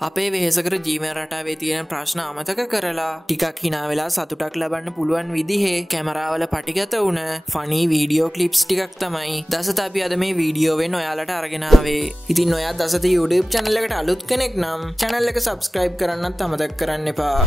අපේ වෙහෙසකර ජීම රටාවේ තියෙන ප්‍රශ්න අමතක කරලා ටිකක් හිනා වෙලා සතුටක් ලබන්න පුළුවන් විදිහේ කැමරාවල පටිගත වුණ ෆනී වීඩියෝ කලිප්ස් ටිකක් තමයි දසත අපි අද මේ වීඩියෝවෙන් ඔයාලට අරගෙනාවේ ඉතින් ඔයා දසත YouTube චැනල්ලකට අලුත් කෙනෙක් නම් චැනල් එක සබස්ක්‍රයිබ් කරන්නත් අමතක් කරන්න එපා.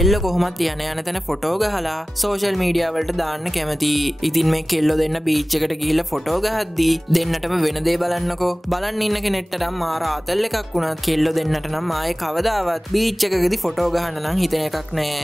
කෙල්ල කොහොමත් යන යන තැන ෆොටෝ ගහලා සෝෂල් මීඩියාවලට දාන්න කැමති. ඉතින් මේ කෙල්ලො දෙන්න බීච්චකට ගිහිල්ල ෆොටෝ ගහද්දී දෙන්නටම වෙනදේ බලන්නකෝ. බලන්න ඉන්න කෙනෙට්ටනම් මාර ආතල් එකක් වුණත් කෙල්ලො දෙන්නට නම් ආය කවදාවත් බීච්චකගෙදි ෆොටෝ ගහන්න නම් හිතන එකක් නෑ.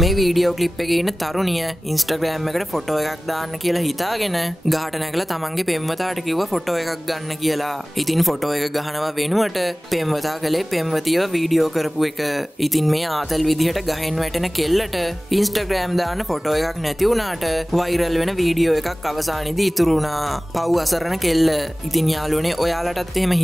මේ වීඩියෝ කලිප් එක ඉන්න තරුණිය ඉන්ස්ටග්‍රෑම් එකට ෆොටෝ එකක් දාන්න කියලා හිතාගෙන ගාට නැකල තමන්ගේ පෙම්වතාට කිව්ව ෆොටෝ එකක් ගන්න කියලා. ඉතින් ෆොටෝ එක ගහනවා වෙනුවට පෙම්වතා කළේ පෙම්වතියව වීඩියෝ කරපු එක. ඉතින් මේ ආතල් විදිහට ගහෙන් වැටෙන කෙල්ලට ඉන්ස්ටග්‍රෑම් දාන්න ෆොටෝ එකක් නැතිවුණාට වෛරල් වෙන වීඩියෝ එකක් අවසානිද ඉතුරුණා පව් අසරණ කෙල්ල. ඉතින් යාලුනේ ඔයාලටත් එහෙම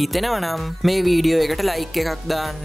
හිතෙනවනම් මේ වීඩියෝ එකට ලයික් එකක් දාන්න.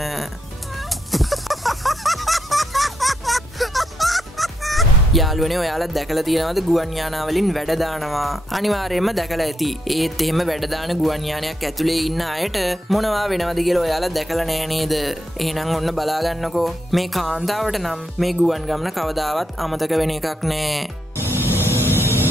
යාලුවන ඔයාලා දැකල තියෙනවද ගුවන්යානාවලින් වැඩදානවා අනිවාරයෙන්ම දැකල ඇති. ඒත් එහෙම වැඩදාන ගුවන්යානයක් ඇතුළේ ඉන්න අයට මොනවා වෙනවද කියල ඔයාලා දැකල නෑනේද එහෙනම් ඔන්න බලාගන්නකෝ. මේ කාන්තාවට නම් මේ ගුවන් ගමන කවදාවත් අමතක වෙන එකක් නෑ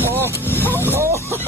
Oh, oh, oh, oh,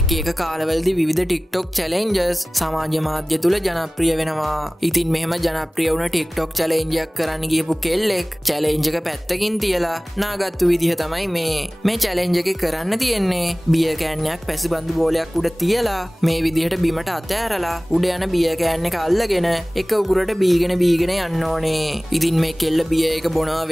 එක එක කාලවලදි විධ ටික්ටොක් චලෙන්ජස් සමාජ මාධ්‍ය තුළ ජනප්‍රිය වෙනවා. ඉතින් මෙහම ජනප්‍රිය වුණ ටික්ටොක් චලෙන්ජයක් කරන්න ගියපු කෙල්ලෙක් චලෙන්ජක පැත්තකින් තියලා නාගත්තු විදිහ තමයි මේ. මේ චලෙන්ජක කරන්න තියෙන්නේ බියකෑන්යක් පැසිබඳු බෝලයක් උඩ තියලා මේ විදිහට බිමට අතෑරලා උඩ යන බියකෑන්න එක අල්ලගෙන එක උගුරට බීගෙන බීගෙන යන්න ඕනේ. ඉතින් මේ කෙල්ල බිය එක බොනවා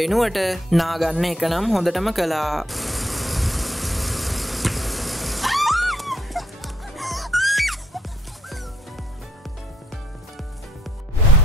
වෙනුවට නාගන්න එක නම් හොඳටම කලා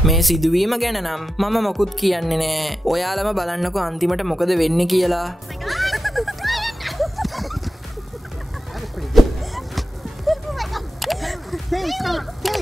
මේ සිදුවීම ගැන නම් මම මොකුත් කියන්නේ නෑ ඔයාලම බලන්නකො අන්තිමට මොකද වෙන්න කියලා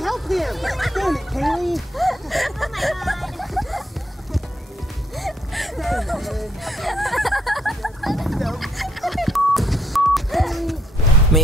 help him! Damn it, Kaylee! මේ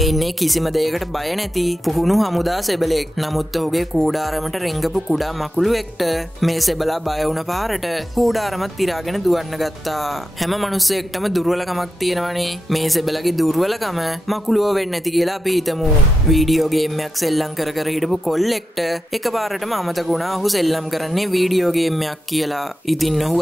ඉන්නේ කිසිම දෙයකට බය නැති. පුහුණු හමුදා සෙබලෙක් නමුත් ඔහුගේ කූඩාරමට රිංගපු කුඩා මකුළු එක්ට මේ සෙබලා බයවුන පාරට කූඩාරමත් තිරාගෙන දුවන්න ගත්තා. හැම මනුස්සෙක්ටම දුර්වලකමක් තියෙනවනේ. මේ සෙබලගේ දුර්වලකම මකුළුව වෙන්න ඇති කියලා අපි හිතමු. වීඩියෝගේමයක් සෙල්ලං කර කර හිටපු කොල්ලෙක්ට එක පාරටම අමතකුණා ඔහු සෙල්ලම් කරන්නේ වීඩියෝගේමයක් කියලා. ඉතින් ඔහු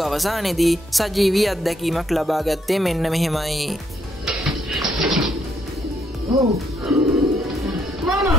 අවසානෙදී සජීවී අත්දැකීමක් ලබාගත්තේ මෙන්න මෙහෙමයි. Oh. Mama!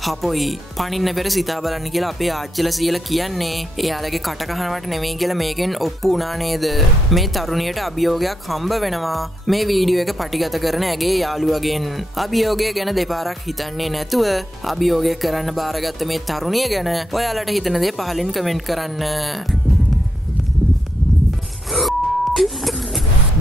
හපොයි පනින්න පෙර සිතා බලන්න කියලා අපේ ආච්චල සියල කියන්නේ එයාලගේ කටකහනවට නෙමේ කියල මේකෙන් ඔප්පු උනානේද මේ තරුණයට අභියෝගයක් හම්බ වෙනවා මේ වීඩියෝ එක පටිගත කරන ඇගේ යාළුවගෙන් අභියෝගය ගැන දෙපාරක් හිතන්නේ නැතුව අභියෝගය කරන්න භාරගත්ත මේ තරුණිය ගැන ඔයාලට හිතනදේ පහලින් කමෙන්ට් කරන්න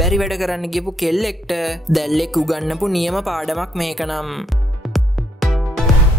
බැරි වැඩ කරන්න ගිපු කෙල්ලෙක්ට දැල්ලෙක් උගන්නපු නියම පාඩමක් මේක නම්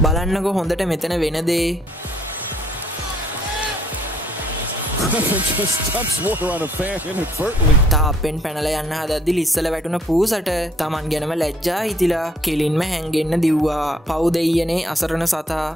බලන්නකො හොඳට මෙතන වෙනදේ. තාපෙන් පැනල යන්න හදදදි ලිස්සල වැටුන පූසට තමන් ගැනම ලැජ්ජා හිතිලා කෙලින්ම හැන්ගෙන්න්න දිව්වා. පව් දෙයනේ අසරණ සතා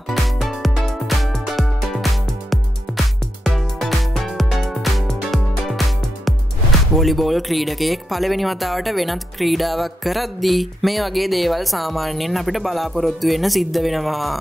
වොලිබෝල් ක්‍රීඩකයෙක් පළවෙනි වතාවට වෙනත් ක්‍රීඩාවක් කරද්දී මේ වගේ දේවල් සාමාන්‍යයෙන් අපිට බලාපොරොත්තු වෙන්න සිද්ධ වෙනවා.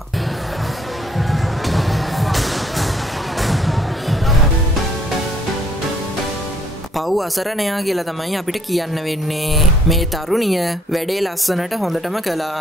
පව් අසරණයා කියලා තමයි අපිට කියන්න වෙන්නේ මේ තරුණිය වැඩේ ලස්සනට හොඳටම කලා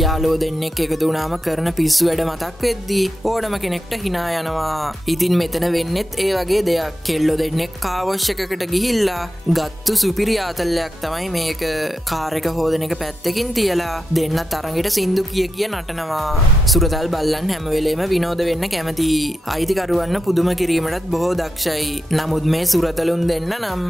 යාලෝ දෙන්නෙක් එකතුනාම කරන පිස්සු වැඩ මතක් වෙද්දී ඕනම කෙනෙක්ට හිනා යනවා. ඉතින් මෙතන වෙන්නෙත් ඒ වගේ දෙයක්. කෙල්ලො දෙන්නෙක් කාවශ්‍යකට ගිහිල්ලා ගත්තු සුපිරි ආතල්ලයක් තමයි මේක. කාරක හෝදන එක පැත්තකින් තියලා දෙන්න තරගෙට සින්දු කිය කිය නටනවා. සුරතල් බල්ලන් හැමවෙලේම විනෝද වෙන්න කැමති. අයිතිකරුවන්න පුදුම කිරීමටත් බොහෝ දක්ෂයි. නමුත් මේ සුරතලුන් දෙන්න නම්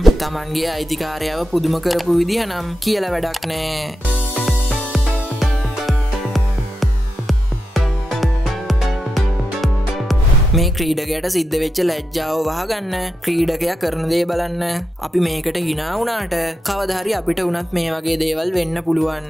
තමන්ගේ අයිතිකාරයාව පුදුම කරපු විදිහ නම් කියල වැඩක් නෑ. මේ ක්‍රීඩකයට සිද්ධ වෙච්ච ලැජ්ජාව වහගන්න ක්‍රීඩකයා කරන දේ බලන්න අපි මේකට හිනා වුනාට කවදහරි අපිට වනත් මේ වගේ දේවල් වෙන්න පුළුවන්.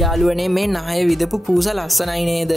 යාළුවනේ මේ නහය විදපු පූස ලස්සනයි නේද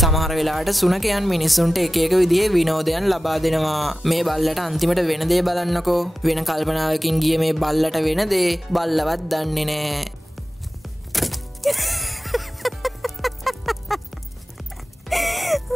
සමහර වෙලාට සුනකයන් මිනිස්සුන්ට එකක විදිේ විනෝදයන් ලබා දෙනවා. මේ බල්ලට අන්තිමට වෙනදේ බලන්නකෝ. වෙන කල්පනාවකින් ගිය මේ බල්ලට වෙනදේ බල්ලවත් දන්නේ නෑ.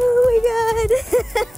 Oh my god.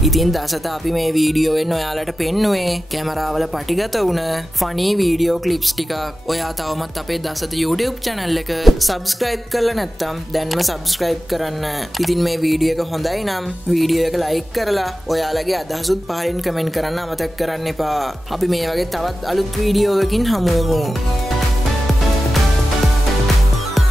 ඉතින් දසත අපි මේ වීඩියෝවෙන් ඔයාලට පෙන්නුවේ කැමරාවල පටිගත වුණ ෆනී වීඩියෝ කලිප්ස් ටිකක්. ඔයා තවමත් අපේ දසත YouTube චැනල් එක සබස්ක්‍රයිබ් කරල නැත්තම් දැන්ම සබස්ක්‍රයිබ් කරන්න. ඉතින් මේ වීඩියෝ එක හොඳයි නම් වීඩියෝ එක ලයික් කරලා ඔයාලගේ අදහසුත් පාලින් කමෙන්ට් කරන්න අමතක් කරන්න එපා. අපි මේ වගේ තවත් අලුත් වීඩියෝවකින් හමුවමු.